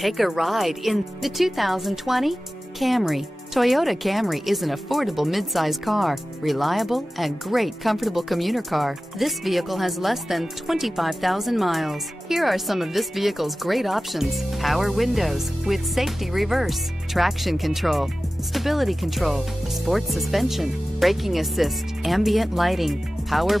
Take a ride in the 2020 Camry. Toyota Camry is an affordable midsize car, reliable and great comfortable commuter car. This vehicle has less than 25,000 miles. Here are some of this vehicle's great options. Power windows with safety reverse, traction control, stability control, sports suspension, braking assist, ambient lighting, power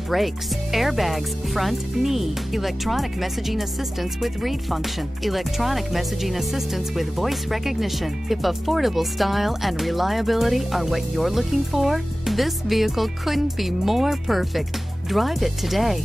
brakes, airbags, front knee, electronic messaging assistance with read function, electronic messaging assistance with voice recognition. If affordable style and reliability are what you're looking for, this vehicle couldn't be more perfect. Drive it today.